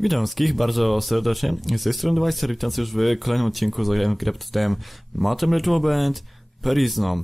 Witam wszystkich bardzo serdecznie. Z tej strony Dwajster, witam już w kolejnym odcinku zagrałem grę pod tytułem Motem Ritual Band Perizno.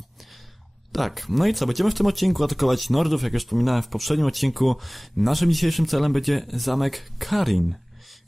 Tak, no i co, będziemy w tym odcinku atakować Nordów, jak już wspominałem w poprzednim odcinku. Naszym dzisiejszym celem będzie zamek Karin,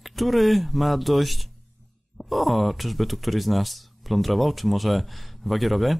który ma dość... O, czyżby tu któryś z nas plądrował, czy może Wagierowie?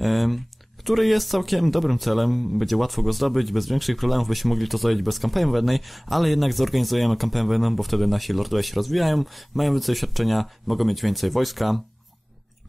Ym, który jest całkiem dobrym celem, będzie łatwo go zdobyć, bez większych problemów byśmy mogli to zrobić bez kampanii wojennej, ale jednak zorganizujemy kampanię wojenną, bo wtedy nasi lordowie się rozwijają, mają więcej doświadczenia, mogą mieć więcej wojska,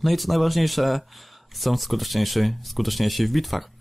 no i co najważniejsze, są skuteczniejsi, skuteczniejsi w bitwach.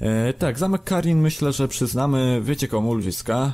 E, tak, zamek Karin myślę, że przyznamy, wiecie komu ludziska,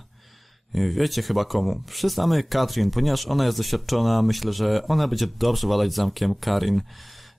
Wiecie chyba komu. Przyznamy Katrin, ponieważ ona jest doświadczona, myślę, że ona będzie dobrze walać zamkiem Karin.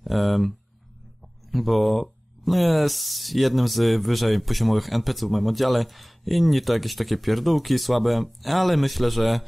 Um, bo no jest jednym z wyżej poziomowych NPC w moim oddziale. Inni to jakieś takie pierdółki słabe, ale myślę, że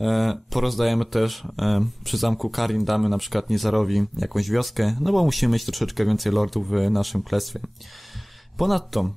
e, porozdajemy też e, przy zamku Karin damy na przykład Nizarowi jakąś wioskę, no bo musimy mieć troszeczkę więcej lordów w naszym klestwie. Ponadto,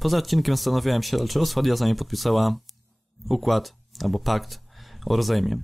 poza odcinkiem zastanawiałem się, czy Oswadia za mnie podpisała układ albo pakt o rozejmie.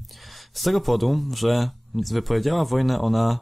Z tego powodu, że wypowiedziała wojnę ona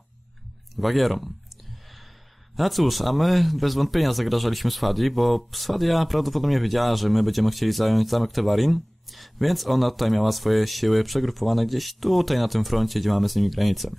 Wagierom. A cóż, a my bez wątpienia zagrażaliśmy Swadii, bo Swadia prawdopodobnie wiedziała, że my będziemy chcieli zająć zamek Tewarin, więc ona tutaj miała swoje siły przegrupowane gdzieś tutaj na tym froncie, gdzie mamy z nimi granicę.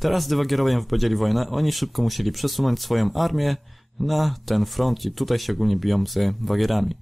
Teraz, gdy Wagierowie wypowiedzieli wojnę, oni szybko musieli przesunąć swoją armię na ten front i tutaj się ogólnie biją z Wagierami.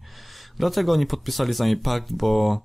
Dlatego oni podpisali z nami pakt, bo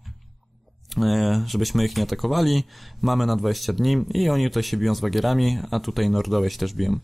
e, żebyśmy ich nie atakowali. Mamy na 20 dni i oni tutaj się biją z Wagierami, a tutaj Nordowie się też biją.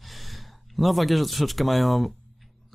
No, Wagierzy troszeczkę mają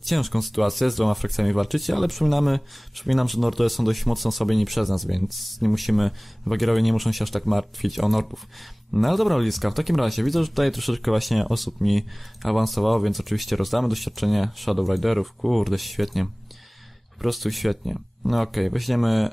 ciężką sytuację, z dwoma frakcjami walczyć, ale przypominamy, przypominam, że Nordowie są dość mocno osłabieni przez nas, więc nie musimy, Wagierowie nie muszą się aż tak martwić o Nordów. No ale dobra, Liska, w takim razie widzę, że tutaj troszeczkę właśnie osób mi awansowało, więc oczywiście rozdamy doświadczenie Shadow Riderów. Kurde, świetnie. Po prostu świetnie. No okej, okay, weźmiemy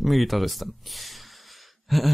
militarzystę.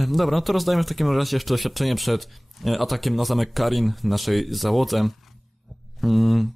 Dobra, no to rozdajmy w takim razie jeszcze doświadczenie przed e, atakiem na zamek Karin naszej załodze. Mm.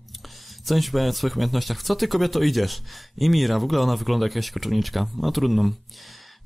Co nie w swoich umiejętnościach? Co ty kobieto idziesz? Imira, w ogóle ona wygląda jak jakaś koczowniczka. No trudno.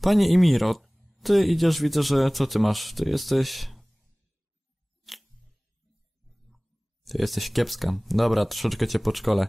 Panie Imiro, ty idziesz, widzę, że co ty masz? Ty jesteś... Ty jesteś kiepska. Dobra, troszeczkę cię po szkole.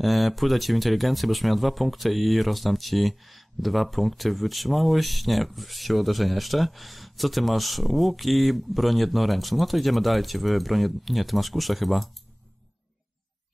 E, pójdę ci w inteligencję, będziesz miał dwa punkty i rozdam ci dwa punkty wytrzymałość, nie, w siłę uderzenia jeszcze. Co ty masz? Łuk i broń jednoręczną. No to idziemy dalej ci w broń... Nie, ty masz kuszę chyba.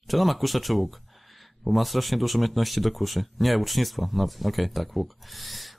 Czy ona ma kuszę czy łuk? Bo ma strasznie dużo umiejętności do kuszy. Nie, łucznictwo. No, okej, okay, tak, łuk.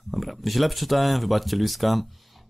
Dobra, źle przeczytałem, wybaczcie Luiska.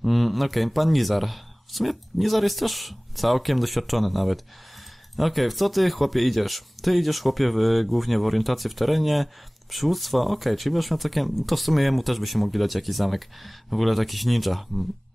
Mm, okej, okay, pan Nizar. W sumie Nizar jest też całkiem doświadczony nawet. Okej, okay, w co ty, chłopie, idziesz? Ty idziesz, chłopie, w, głównie w orientację w terenie, przywództwo, okej, okay, czyli będziesz miał takie, to w sumie jemu też by się mogli dać jakiś zamek. W ogóle jakiś ninja,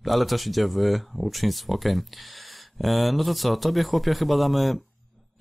ale też idzie w ucznictwo, okej. Okay. E, no to co, tobie, chłopie, chyba damy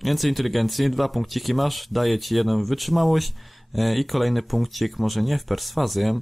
więcej inteligencji, dwa punkciki masz, daję ci jeden wytrzymałość e, i kolejny punkcik, może nie w perswazję,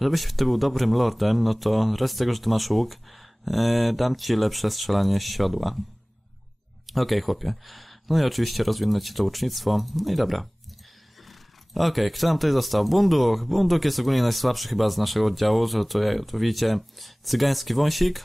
żebyś ty był dobrym lordem, no to rest tego, że ty masz łuk, e, dam ci lepsze strzelanie z siodła. Okej, okay, chłopie. No i oczywiście rozwinę ci to ucznictwo. No i dobra. Okej, okay, kto nam tutaj został? Bunduk. Bunduk jest ogólnie najsłabszy chyba z naszego oddziału, że to, to widzicie cygański wąsik.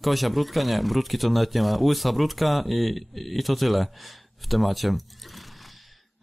Kosia brudka? Nie, brudki to nawet nie ma. Łysa brudka i, i to tyle w temacie.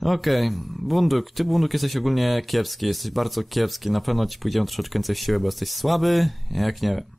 Okej, okay. Bunduk. Ty, Bunduk, jesteś ogólnie kiepski. Jesteś bardzo kiepski. Na pewno ci pójdziemy troszeczkę więcej siły, bo jesteś słaby. Jak nie wiem.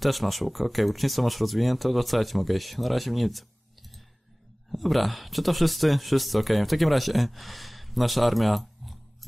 Też masz łuk. Okej, okay, masz rozwinięte, to co ja ci mogę iść? Na razie nic. Dobra, czy to wszyscy? Wszyscy, okej. Okay. W takim razie nasza armia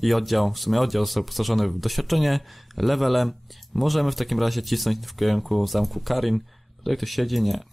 i oddział, w sumie oddział został postarzony w doświadczenie, levelem. Możemy w takim razie cisnąć w kierunku zamku Karin. Tutaj ktoś siedzi? Nie.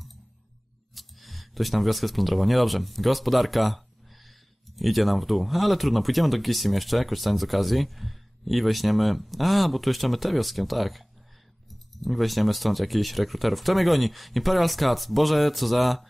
Ktoś nam wioskę splądrował. Niedobrze. Gospodarka idzie nam w dół. Ale trudno, pójdziemy do Gissim jeszcze, korzystając z okazji. I weźmiemy... A, bo tu jeszcze mamy tę wioskę, tak. Weźmiemy stąd jakichś rekruterów. Kto mnie goni? Imperial Scats. Boże, co za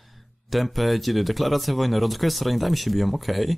tempę dzidy. Deklaracja wojny. Rodkowie z Saranidami się biją, okej. Okay.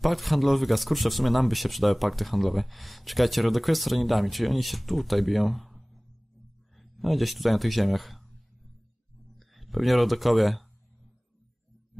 Pakt handlowy gaz. Kurczę, w sumie nam by się przydały pakty handlowe. Czekajcie, Rodokowie z Saranidami, czyli oni się tutaj biją. No, gdzieś tutaj na tych ziemiach. Pewnie Rodokowie.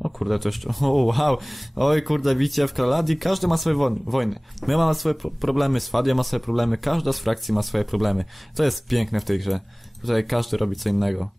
O kurde, to jeszcze... O, wow! Oj, kurde, widzicie, w Kraladii każdy ma swoje woj- wojny. My mamy swoje pro problemy, Swadia ma swoje problemy, każda z frakcji ma swoje problemy. To jest piękne w tej grze. Tutaj każdy robi co innego.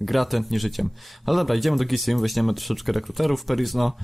Gra tętni życiem. Ale dobra, idziemy do Gisim, weźmiemy troszeczkę rekruterów Perizno,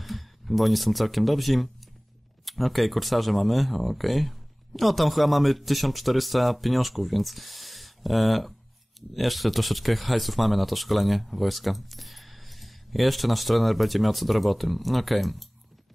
bo oni są całkiem dobrzy. Okej, okay, kursarze mamy, okej. Okay. No, tam chyba mamy 1400 pieniążków, więc... E, jeszcze troszeczkę hajsów mamy na to szkolenie wojska. Jeszcze nasz trener będzie miał co do roboty. Okej. Okay.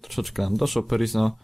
Troszeczkę nam doszło, Perizno.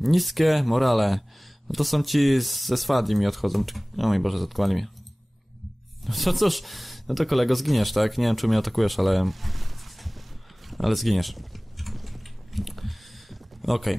Niskie morale. No to są ci ze Swadi mi odchodzą. O mój Boże, zatkowali mnie. No cóż, no to kolego zginiesz, tak? Nie wiem, czy mnie atakujesz, ale... Ale zginiesz. Okej. Okay.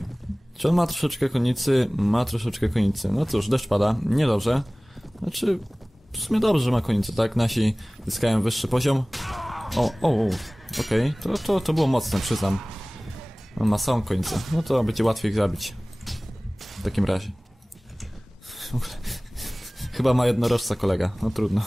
Czy on ma troszeczkę konicy? Ma troszeczkę konicy. No cóż, deszcz pada. Niedobrze. Znaczy, w sumie dobrze, że ma konicy, tak? Nasi zyskają wyższy poziom. O, o, okej. Okay. To, to, to było mocne, przyznam. Ma samą końcę. No to będzie łatwiej ich zabić. W takim razie. Chyba ma jednorożca kolega. No trudno.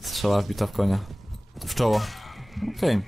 Strzała wbita w konia. W czoło. Okej. Okay.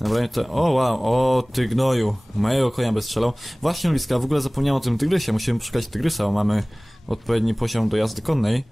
Dobra, to... O, wow, o, ty gnoju. Mojego konia by strzelał. Właśnie, Liska, w ogóle zapomniałem o tym tygrysie. Musimy poszukać tygrysa, bo mamy odpowiedni poziom do jazdy konnej.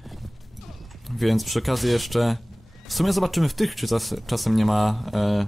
Więc przy okazji jeszcze w sumie zobaczymy w tych, czy czas, czasem nie ma e,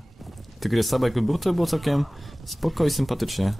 tygrysa, bo jakby był, to by było całkiem spoko i sympatycznie.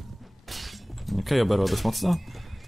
Okej, okay, oberło dość mocno.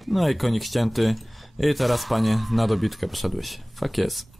No i konik ścięty. I teraz, panie, na dobitkę poszedłeś. Fuck jest.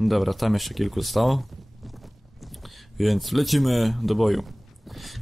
Dobra, tam jeszcze kilku zostało. Więc lecimy do boju.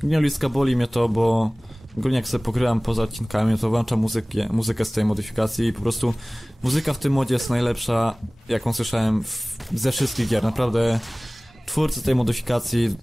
Gnioliska boli mnie to, bo ogólnie jak sobie pogrywam poza odcinkami, to włączam muzykę, muzykę z tej modyfikacji i po prostu muzyka w tym modzie jest najlepsza, jaką słyszałem w, ze wszystkich gier. Naprawdę twórcy tej modyfikacji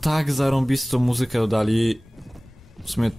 tak zarąbistą muzykę dodali. W sumie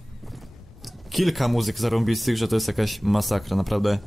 kilka muzyk zarąbistych, że to jest jakaś masakra, naprawdę.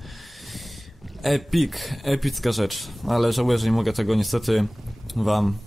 Epic, epicka rzecz, ale żałuję, że nie mogę tego niestety wam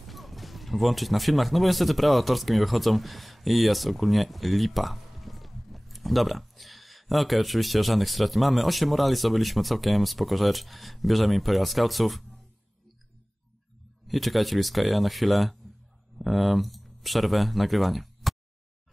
włączyć na filmach, no bo niestety prawa autorskie mi wychodzą i jest ogólnie lipa. Dobra. Okej, okay, oczywiście żadnych strat nie mamy. 8 morali zdobyliśmy całkiem spoko rzecz. Bierzemy Imperial Scoutsów. I czekajcie, Liska, ja na chwilę e, przerwę nagrywanie.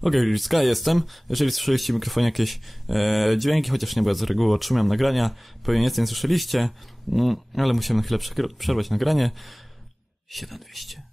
Okej, okay, Liska, jestem. Jeżeli słyszeliście w mikrofonie jakieś e, dźwięki, chociaż nie, bo ja z reguły otrzymiam nagrania, pewnie nic nie słyszeliście, mm, ale musimy na chwilę przerwać nagranie. 7200.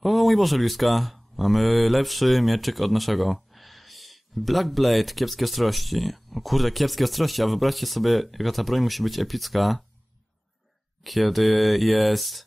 O mój Boże, Liska, mamy lepszy mieczyk od naszego. Black Blade, kiepskie ostrości. O kurde, kiepskie ostrości, a wyobraźcie sobie, jaka ta broń musi być epicka, kiedy jest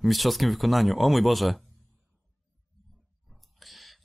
w mistrzowskim wykonaniu. O mój Boże.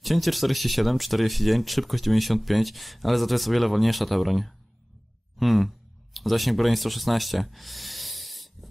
Cięcie 47, 49, szybkość 95, ale za to jest o wiele wolniejsza ta broń. Hmm. Zasięg broni 116.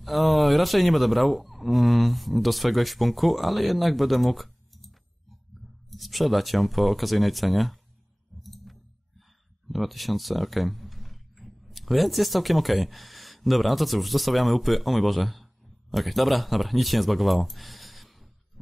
O, raczej nie będę brał mm, do swojego ekwipunku, ale jednak będę mógł sprzedać ją po okazyjnej cenie. 2000, okej. Okay. Więc jest całkiem okej. Okay. Dobra, no to cóż, zostawiamy upy. O mój Boże. Okej, okay, dobra, dobra, nic się nie zbagowało.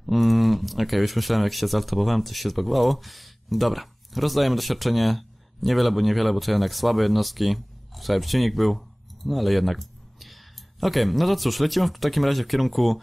Mm, okej, okay, już myślałem, jak się zaltabowałem, coś się zbagowało. Dobra, rozdajemy doświadczenie. Niewiele, bo niewiele, bo to jednak słabe jednostki. Słaby przeciwnik był, no ale jednak. Okej, okay, no to cóż, lecimy w takim razie w kierunku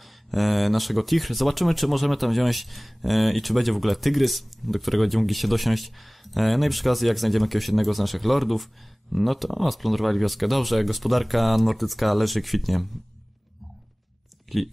naszego Tichr. Zobaczymy, czy możemy tam wziąć e, i czy będzie w ogóle tygrys, do którego będziemy mogli się dosiąść. E, no i przy okazji, jak znajdziemy jakiegoś jednego z naszych lordów, no to o, splądrowali wioskę. Dobrze, gospodarka nordycka leży kwitnie.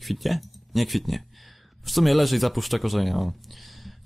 kwitnie? Nie kwitnie. W sumie leży i zapuszcza korzenie, o.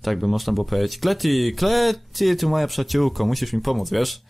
Tak by można było powiedzieć. Kleti, Kleti, ty moja przyjaciółko, musisz mi pomóc, wiesz?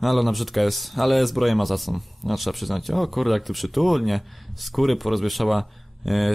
Ale ona brzydka jest, ale zbroję ma za co. No trzeba przyznać. O kurde, jak tu przytulnie. Skóry porozwieszała e,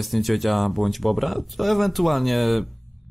z niedźwiedzia bądź bobra. To ewentualnie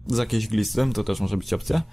z jakiejś glisty, to też może być opcja.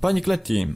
Pani Kleti.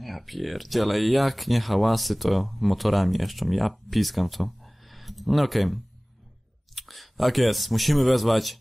Ja pierdzielę, jak nie hałasy, to motorami jeszcze. Ja piskam to. No okej. Okay. Tak jest, musimy wezwać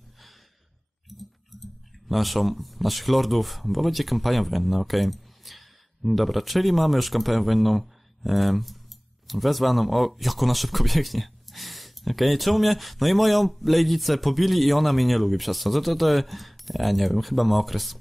naszą, naszych lordów, bo będzie kampania wojenna, okej. Okay. Dobra, czyli mamy już kampanię wojenną e, wezwaną. O, jak ona szybko biegnie. Okej, okay, czemu mnie... No i moją lejnicę pobili i ona mnie nie lubi przez to. To, to, to... Ja nie wiem, chyba ma okres.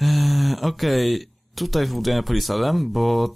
Eee, Okej, okay. tutaj wybudujemy polisadem, bo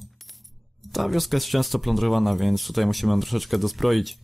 ta wioska jest często plądrowana, więc tutaj musimy ją troszeczkę dozbroić,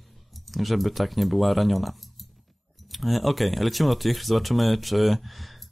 żeby tak nie była raniona. E, Okej, lecimy do tych, zobaczymy czy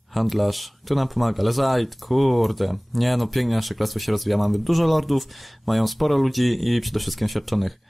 handlarz, kto nam pomaga, Lezait, kurde, nie no, pięknie nasze królestwo się rozwija, mamy dużo lordów, mają sporo ludzi i przede wszystkim świadczonych.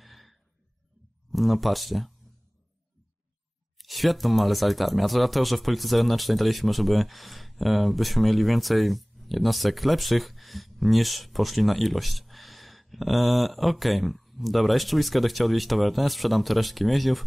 No patrzcie. Świetną ma Lezait armię, a to dlatego, że w polityce zewnętrznej daliśmy, żeby e, byśmy mieli więcej jednostek lepszych, niż poszli na ilość. E, Okej, dobra, jeszcze blisko chciał odwiedzić tavernę, sprzedam te resztki mięźniów.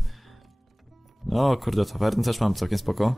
O kurde, tawerny też mam całkiem spoko.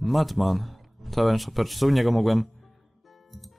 Madman. Tavern Shopper, czy u niego mogłem...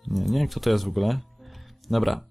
Nie, nie kto to jest w ogóle. Dobra.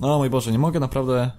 O mój Boże, nie mogę naprawdę...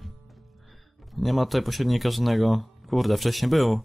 Nie ma tutaj pośrednika żadnego... Kurde, wcześniej był.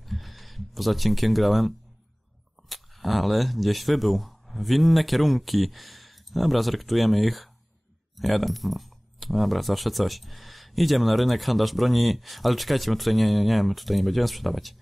Poza cienkiem grałem. Ale gdzieś wybył. W inne kierunki. Dobra, zrekrutujemy ich. Jeden. No. Dobra, zawsze coś. Idziemy na rynek, handlarz broni, ale czekajcie, my tutaj nie, nie, nie, my tutaj nie będziemy sprzedawać.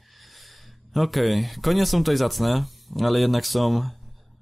Okej, okay. konie są tutaj zacne, ale jednak są,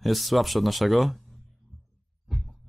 jest słabszy od naszego.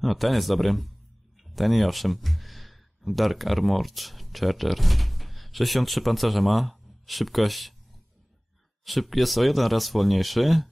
No, ten jest dobry. Ten i owszem. Dark Armored Charger. 63 pancerze ma. Szybkość. Szybki jest o jeden raz wolniejszy.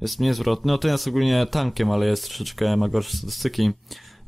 Jest mniej zwrotny. No ten jest ogólnie tankiem, ale jest troszeczkę, ma gorsze statystyki,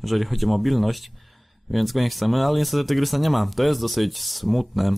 jeżeli chodzi o mobilność. Więc go nie chcemy, ale niestety Tygrysa nie ma. To jest dosyć smutne.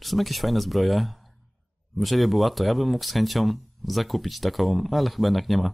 Czy są jakieś fajne zbroje? Jeżeli była, to ja bym mógł z chęcią zakupić taką, ale chyba jednak nie ma.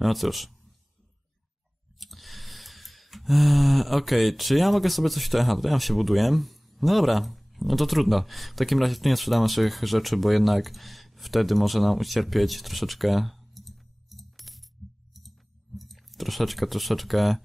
No cóż. Eee, Okej, okay. czy ja mogę sobie coś tutaj... Aha, tutaj ja się buduję. No dobra, no to trudno. W takim razie tu nie sprzedam naszych rzeczy, bo jednak wtedy może nam ucierpieć troszeczkę... Troszeczkę, troszeczkę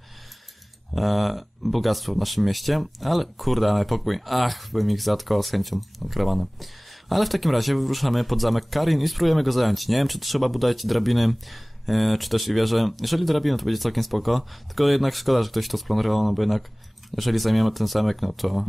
e, bogactwo w naszym mieście, ale kurde, mamy pokój. Ach, bym ich zatkał z chęcią okrawane. Ale w takim razie wyruszamy pod zamek Karin i spróbujemy go zająć. Nie wiem, czy trzeba budować drabiny, czy też i wieże. Jeżeli drabiny, to będzie całkiem spoko, tylko jednak szkoda, że ktoś to splanował, no bo jednak jeżeli zajmiemy ten zamek, no to...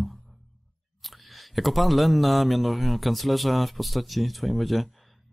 Jako pan Lenna mianowicie kanclerza w postaci twoim będzie...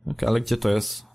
Okay, ale gdzie to jest?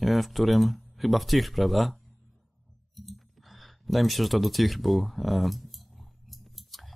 Nie wiem, w którym... Chyba w Tichr, prawda? Wydaje mi się, że to do tych był e,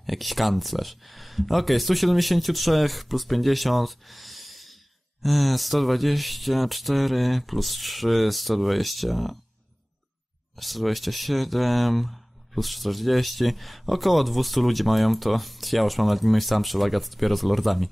jakiś kanclerz. Okej, okay, 173 plus 50 e, 124 plus 3 120 127 plus 40 Około 200 ludzi mają to ja już mam nad nimi sam przewagę, to dopiero z lordami.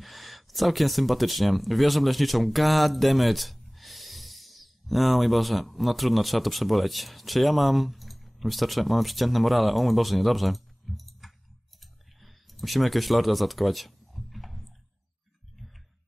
Całkiem sympatycznie. Wieżę leśniczą, god damn it. Mój Boże, no trudno, trzeba to przeboleć. Czy ja mam Wystarczy, mamy przeciętne morale. O mój Boże, niedobrze. Musimy jakiegoś lorda zatkować.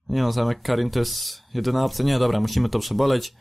Nie no, zamek Karin to jest jedyna opcja. Nie, dobra, musimy to przeboleć.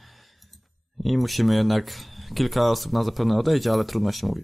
I musimy jednak... Kilka osób na zapewne odejdzie, ale trudno się mówi.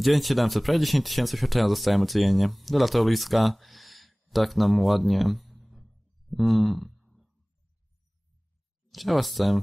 9700, prawie 10 tysięcy świadczenia dostajemy codziennie. Do latowiska. Tak nam ładnie. Hmm. Działa z tym.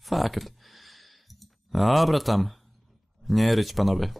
Fakt. Dobra tam. Nie ryć, panowie.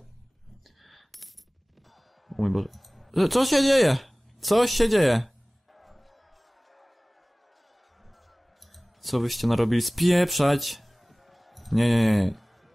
O mój Boże. E, co się dzieje? Co się dzieje? Co wyście narobili? Spieprzać! Nie, nie, nie.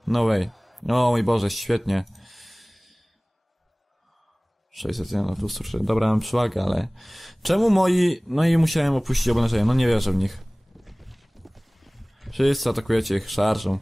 No way. O mój Boże, świetnie. 600, no 204. Dobra, mam przewagę, ale... Czemu moi... No i musiałem opuścić oblężenie, no nie wierzę w nich. Wszyscy atakujecie ich szarżą.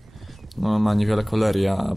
No, ma niewiele kolerii, a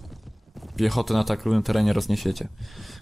piechotę na tak trudnym terenie rozniesiecie.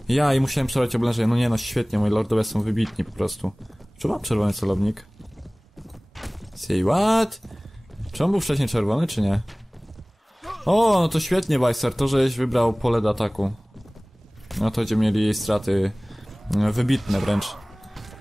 Ja i musiałem przerwać oblężenie. No nie no, świetnie, moi lordowie są wybitni po prostu. Czy mam czerwony celownik? Say what? Czy on był wcześniej czerwony, czy nie? O, no to świetnie, Weiser, to żeś wybrał pole do ataku. No to będziemy mieli jej straty no, wybitne wręcz.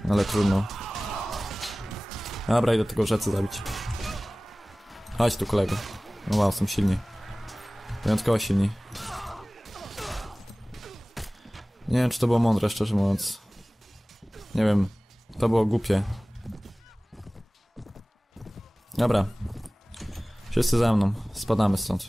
Ale trudno. Dobra, idę tego rzece zabić. Chodź tu kolego. No wow, są silni. Wyjątkowo silni. Nie wiem, czy to było mądre, szczerze mówiąc. Nie wiem. To było głupie. Dobra. Wszyscy za mną. Spadamy stąd.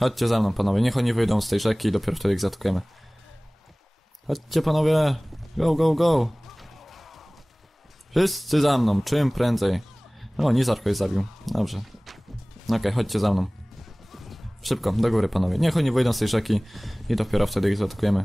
Chodźcie za mną, panowie. Niech oni wyjdą z tej rzeki i dopiero wtedy ich zaatakujemy. Chodźcie, panowie. Go, go, go. Wszyscy za mną. Czym prędzej. O, Nizar kogoś zabił. Dobrze. Okej, okay, chodźcie za mną. Szybko, do góry panowie. Niech oni wyjdą z tej rzeki i dopiero wtedy ich zaatakujemy.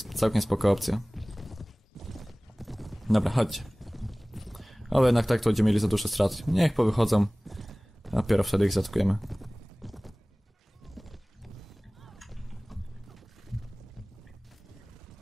Sp- całkiem spoko opcja. Dobra, chodźcie. Ale jednak tak to będziemy mieli za dużo strat. Niech powychodzą, a dopiero wtedy ich zaatakujemy.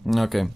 No Okej.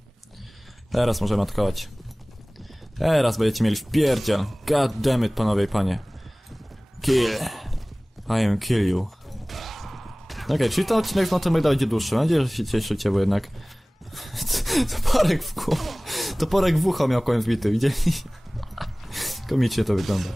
Teraz możemy atakować. Teraz będziecie mieli wpierdziel. God damn it, panowie i panie. Kill. I am kill you. Okej, czyli ten odcinek z Motem Maida będzie dłuższy. Mam nadzieję, że się cieszycie, bo jednak... Toporek w kół. Toporek w ucho miał koń wbity, widzieli? Komicznie to wygląda.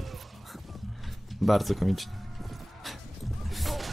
Bardzo komicznie.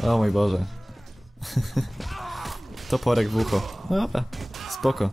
O mój Boże. Toporek w ucho. No Dobra, spoko.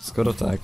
Skoro tak.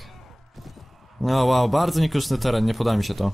No wow, bardzo niekorzystny teren, nie poda mi się to.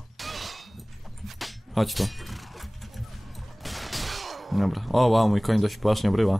Chodź tu. Dobra. O wow, mój koń dość poważnie obrywa.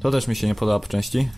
To też mi się nie podoba po części.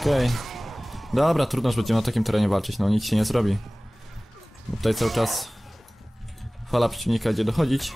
Okej. Dobra, trudno, że będziemy na takim terenie walczyć, no nic się nie zrobi. Bo Tutaj cały czas fala przeciwnika idzie dochodzić.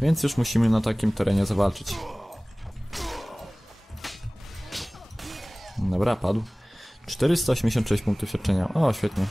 Więc już musimy na takim terenie zawalczyć. Dobra, padł. 486 punktów świadczenia. O, świetnie.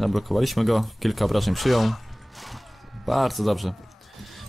Zablokowaliśmy go, kilka obrażeń przyjął. Bardzo dobrze.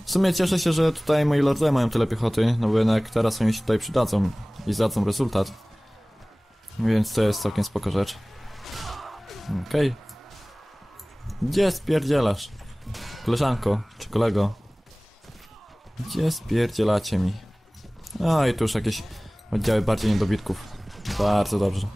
W sumie cieszę się, że tutaj moi lordowie mają tyle piechoty, no bo jednak teraz oni się tutaj przydadzą i zdadzą rezultat. Więc to jest całkiem spoko rzecz. Okej. Gdzie spierdzielasz? Koleżanko, czy kolego? Gdzie spierdzielacie mi? A i tu już jakieś oddziały bardziej niedobitków. Bardzo dobrze.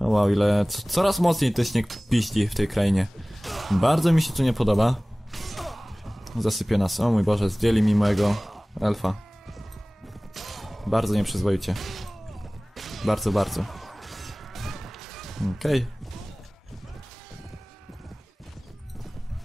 O wow, ile... Co, coraz mocniej ten śnieg piści w tej krainie. Bardzo mi się tu nie podoba. Zasypie nas. O mój Boże, zdjęli mi mojego elfa. Bardzo nieprzyzwoicie. Bardzo, bardzo. Okej.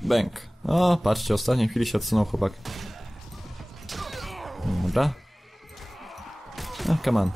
Bęk. O, patrzcie, ostatniej chwili się odsunął chłopak. Dobra. No, come on.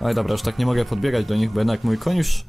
Oj, dobra, już tak nie mogę podbiegać do nich, bo jednak mój koń już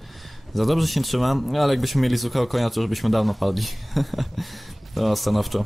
za dobrze się trzyma, ale jakbyśmy mieli suchego konia, to już byśmy dawno padli. to stanowczo.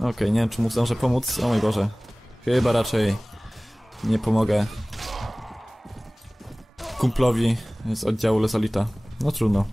E, Okej, nie wiem, czy mu zdążę pomóc. O mój Boże. Chyba raczej nie pomogę kumplowi z oddziału Lesalita. No trudno.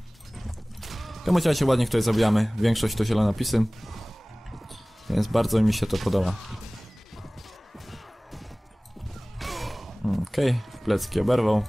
Każdym razie ładnie tutaj zabijamy. Większość to zielone napisy. Więc bardzo mi się to podoba. Okej, okay. plecki oberwał.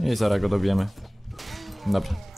I zaraz go dobijemy. Dobra.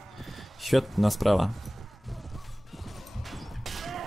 Świetna sprawa.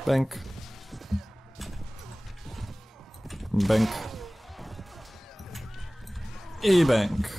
Bęk. Bęk. I bęk.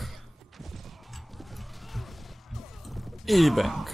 I bęk.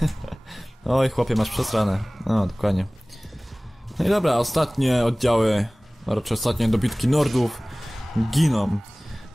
Oj, chłopie, masz przesrane. No, dokładnie. No i dobra, ostatnie oddziały, raczej ostatnie dobitki Nordów giną.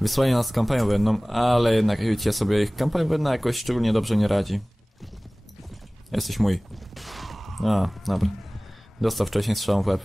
Wysłali nas kampanią wojenną, ale jednak wiecie sobie, ich kampania wojenna jakoś szczególnie dobrze nie radzi. Jesteś mój. A, dobra. Dostał wcześniej strzałą w łeb.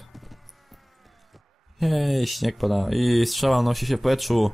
Jej, śnieg pada. I strzała nosi się w powietrzu.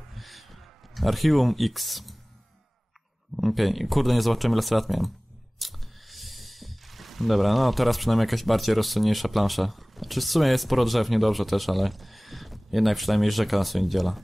Archiwum X. Okej, okay. kurde, nie zobaczymy ile strat miałem. Dobra, no teraz przynajmniej jakaś bardziej rozsądniejsza plansza. Znaczy w sumie jest sporo drzew, niedobrze też, ale... Jednak przynajmniej rzeka nas nie dziela.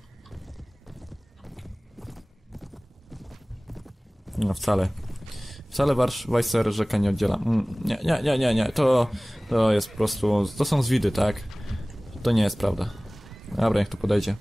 No wcale. Wcale Weiser rzeka nie oddziela. Mm, nie, nie, nie, nie, nie, to... To jest po prostu... To są zwidy, tak? To nie jest prawda. Dobra, niech tu podejdzie.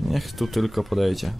Niech tu tylko podejdzie.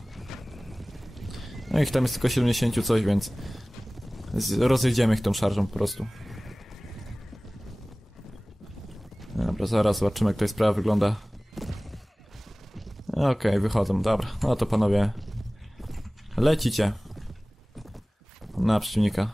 No ich tam jest tylko 70 coś, więc... Rozjedziemy ich tą szarżą po prostu. Dobra, zaraz zobaczymy jak to sprawa wygląda. Okej, okay, wychodzą, dobra. No to panowie... Lecicie. Na przeciwnika.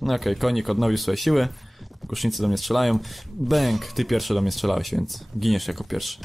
Okej, okay, konik odnowił swoje siły. Kusznicy do mnie strzelają. Bęk, ty pierwszy do mnie strzelałeś, więc giniesz jako pierwszy.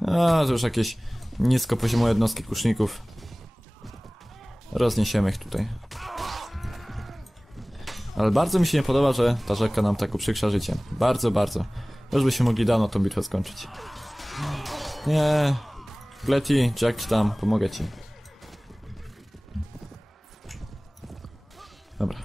A, to już jakieś nisko poziomowe jednostki kuszników. Rozniesiemy ich tutaj. Ale bardzo mi się nie podoba, że ta rzeka nam tak uprzykrza życie. Bardzo, bardzo. Już byśmy mogli dawno tą bitwę skończyć. Nie. Gleti, Jack tam, pomogę ci.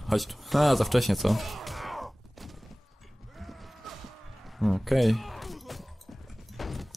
Chodź tu. A, za wcześnie, co? Okej.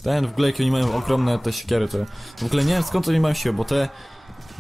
Ten, w ogóle jakie oni mają ogromne te siekiery, to... W ogóle nie wiem skąd oni mają siłę, bo te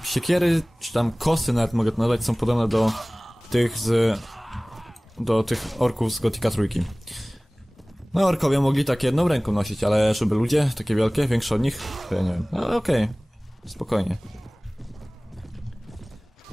siekiery, czy tam kosy nawet mogę to nazwać, są podobne do tych z... do tych orków z Gotika Trójki. No, orkowie mogli tak jedną ręką nosić, ale żeby ludzie, takie wielkie, większe od nich, to ja nie wiem. Ale okej, spokojnie.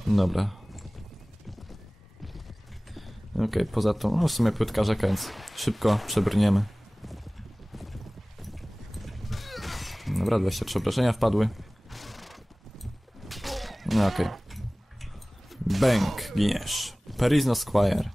Dobra. Okej, poza tą, no w sumie płytka rzeka, więc szybko przebrniemy. Dobra, 23 obrażenia wpadły. No okej. Bęk, giniesz. Perizno Squire.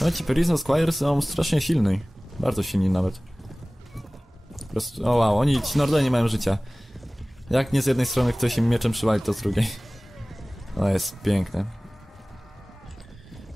No ci Perizno Squire są strasznie silni. Bardzo silni nawet. Po prostu, o wow, oni, ci Nordeni nie mają życia. Jak nie z jednej strony ktoś im mieczem przywali, to z drugiej. O, jest piękne.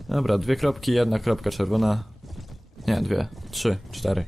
Dobra, dwie kropki, jedna kropka czerwona. Nie, dwie, trzy, cztery.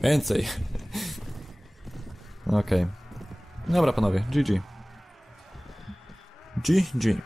Więcej. Okej. Dobra, panowie, GG. GG.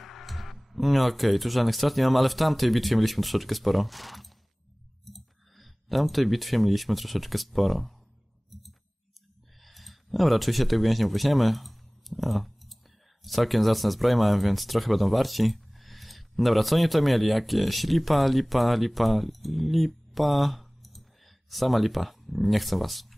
Okej, tu żadnych strat nie mam, ale w tamtej bitwie mieliśmy troszeczkę sporo. W tamtej bitwie mieliśmy troszeczkę sporo. Dobra, oczywiście tych więźniów weźmiemy. O. Całkiem zacne zbroje mają, więc trochę będą warci. Dobra, co oni to mieli? Jakieś lipa, lipa, lipa, lipa... Sama lipa. Nie chcę was.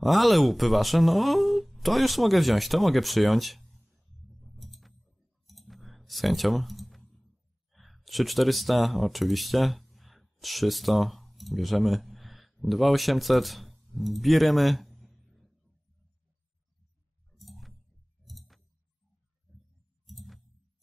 Ale łupy wasze, no... To już mogę wziąć, to mogę przyjąć. Z chęcią. 3400, oczywiście. 300, bierzemy. 2800, bierzemy.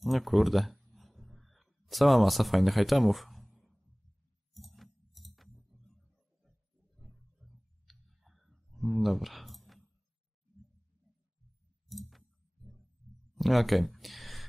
No kurde. Cała masa fajnych itemów. Dobra. Okej. Okay.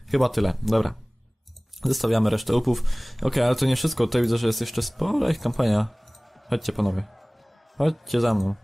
Chyba tyle. Dobra. Zostawiamy resztę upów. Okej, okay, ale to nie wszystko. Tutaj widzę, że jest jeszcze spora ich kampania. Chodźcie panowie. Chodźcie za mną.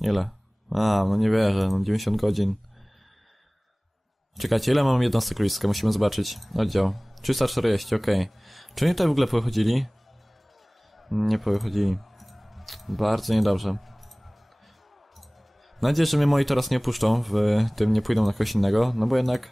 Ile? A, no nie wierzę, no 90 godzin. Czekajcie, ile mam jednostek ludzka? Musimy zobaczyć. Oddział. 340, okej. Okay. Czy oni tutaj w ogóle pochodzili? Nie pochodzili. Bardzo niedobrze. Nadzieję, że mnie moi teraz nie opuszczą, w tym nie pójdą na kogoś innego, no bo jednak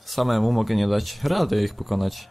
samemu mogę nie dać rady ich pokonać.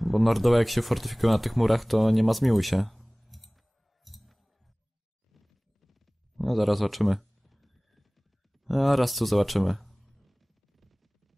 Bo nordowe jak się fortyfikują na tych murach, to nie ma zmiłuj się. No zaraz zobaczymy. A raz tu zobaczymy.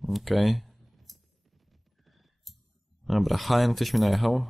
Okej. Okay. Dobra, HN ktoś mi najechał.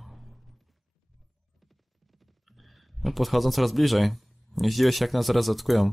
No podchodzą coraz bliżej. Nie zdziwię się jak nas zaraz zatkują.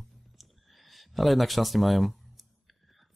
Ale jednak szans nie mają.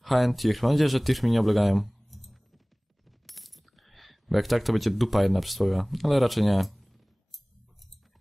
HN Tir. Mam nadzieję, że Tir mi nie oblegają. Bo jak tak, to będzie dupa jedna przysłowia. Ale raczej nie.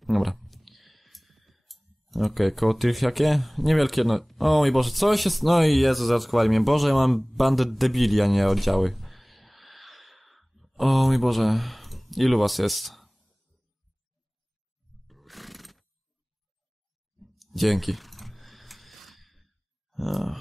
Dobra. Okej, okay, koło tych jakie? Niewielkie, no. O mój Boże, coś jest... No i Jezu, zaatakowali mnie. Boże, ja mam bandę debili, a nie oddziały. O mój Boże. Ilu was jest? Dzięki. No,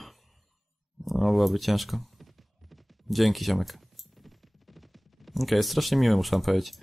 byłoby ciężko. Dzięki, ziomek. Okej, okay, strasznie miły, muszę powiedzieć.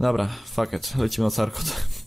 Dobra, fuck it, lecimy na Sarkot.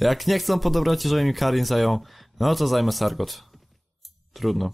Jak nie chcą podobrać, żeby mi Karin zajął, no to zajmę Sargot. Trudno.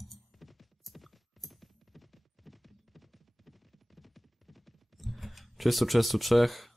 Trzystu, trzystu trzech.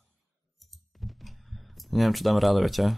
Nie wiem, czy dam radę, wiecie.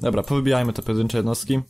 Dobra, powybijajmy te pojedyncze jednostki. E,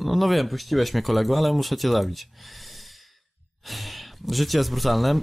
no, no wiem, puściłeś mnie kolego, ale muszę cię zabić. Życie jest brutalne,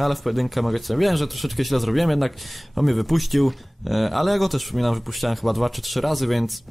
ale w pojedynkę mogę cię... Wiem, że troszeczkę źle zrobiłem, jednak on mnie wypuścił, e, ale ja go też, przypominam, wypuściłem chyba dwa czy trzy razy, więc...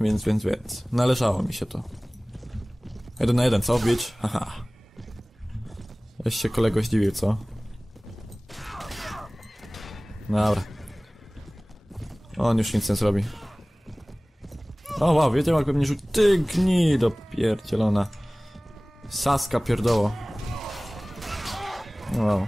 Więc, więc, więc. Należało mi się to. Jeden na jeden, co? Bić? Haha. Weź się kolego zdziwił, co? Dobra. On już nic nie zrobi. O wow, wiedział jakby mnie rzucił. Ty gnido pierdzielona. Saska pierdoło. Wow.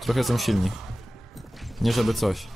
Trochę są silni. Nie żeby coś.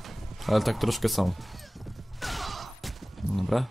Ale tak troszkę są. Dobra.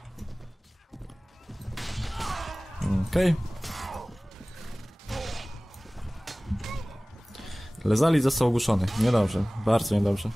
Okej. Lezali został ogłuszony. Niedobrze. Bardzo niedobrze.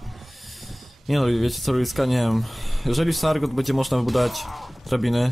Nie no, wiecie co, Luiska, nie wiem. Jeżeli w Sargot będzie można wybudować drabiny,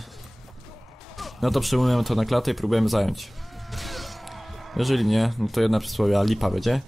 no to przyjmujemy to na klatę i próbujemy zająć. Jeżeli nie, no to jedna przysłowia lipa będzie.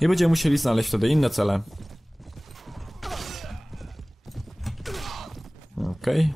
I będziemy musieli znaleźć wtedy inne cele. Okej.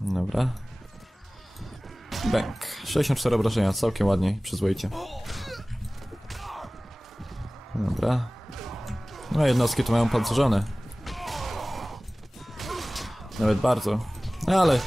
Dobra. Bęk. 64 obrażenia, całkiem ładnie, przyzwoicie. Dobra. No jednostki to mają pancerzone. Nawet bardzo. Ale...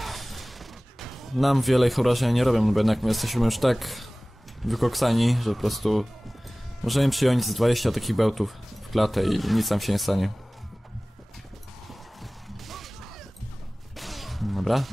Nam wiele ich obrażenia nie robią, bo jednak my jesteśmy już tak wykoksani, że po prostu możemy przyjąć z 20 takich bełtów w klatę i nic nam się nie stanie. Dobra.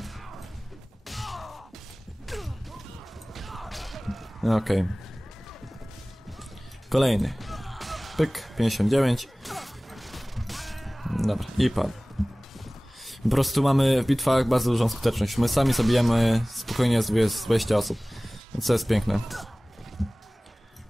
Okej. Kolejny. Pyk, 59. Dobra, i padł. Po prostu mamy w bitwach bardzo dużą skuteczność. My sami zabijamy spokojnie z z 20 osób. Więc to jest piękne.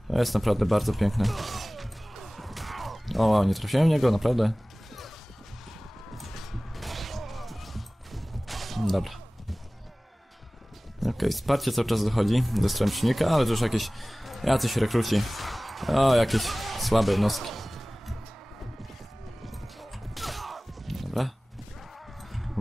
To jest naprawdę bardzo piękne. O, nie trafiłem niego, naprawdę. Dobra. Okej, okay, wsparcie cały czas dochodzi do strony przeciwnika, ale to już jakieś jacyś rekruci. O, jakieś słabe jednostki.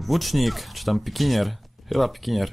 Włócznik, czy tam pikinier? Chyba pikinier.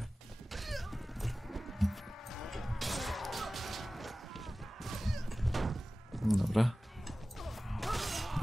Dobra.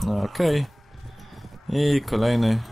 No okej. Okay. I kolejny.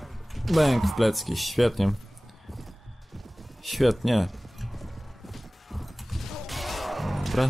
Bęk w plecki, świetnie. Świetnie. Dobra.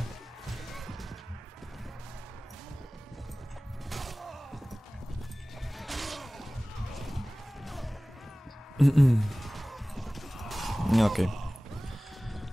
Okej. Okay.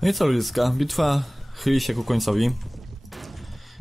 No i co ludzka, bitwa chyli się ku końcowi.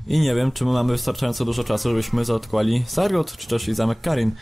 I nie wiem, czy my mamy wystarczająco dużo czasu, żebyśmy zaatakowali Sargot, czy też i zamek Karin.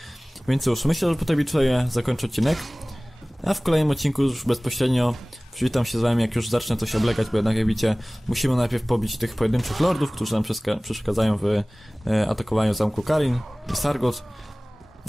Więc cóż, myślę, że po tej bitwie zakończę odcinek. A w kolejnym odcinku już bezpośrednio przywitam się z wami, jak już zacznę coś oblegać, bo jednak jak widzicie, musimy najpierw pobić tych pojedynczych lordów, którzy nam przeszkadzają w e, atakowaniu zamku Karin i Sargot.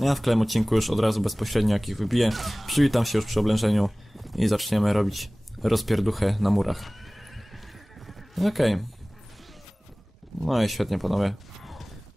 Ja w kolejnym odcinku już od razu bezpośrednio jak ich wybiję, przywitam się już przy oblężeniu i zaczniemy robić rozpierduchę na murach. Okej. Okay. No i świetnie panowie.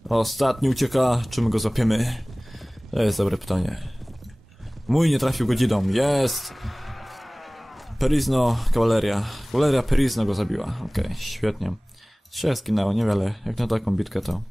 Ostatni ucieka, czy my go złapiemy? To jest dobre pytanie. Mój nie trafił godziną, jest! Perizno, kawaleria. Kawaleria Perizno go zabiła. Okej, okay, świetnie. Trzech skinęło, niewiele. Jak na taką bitkę to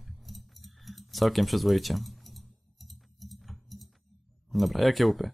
całkiem przyzwoicie. Dobra, jakie łupy?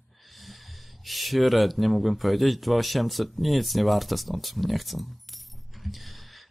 Średnie mógłbym powiedzieć. 2800, nic nie warte stąd, nie chcę.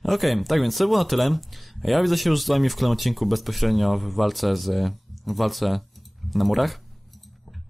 Okej, okay, tak więc to było na tyle. Ja widzę się już z wami w kolejnym odcinku bezpośrednio w walce z... w walce na murach.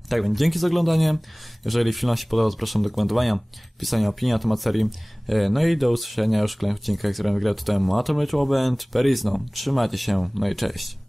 Tak więc dzięki za oglądanie. Jeżeli film się podobał, zapraszam do komentowania, pisania opinii na temat serii. E, no i do usłyszenia już w kolejnych odcinkach, z którym wygrał tutaj Atom Ritual Band, Perizno. Trzymajcie się, no i cześć.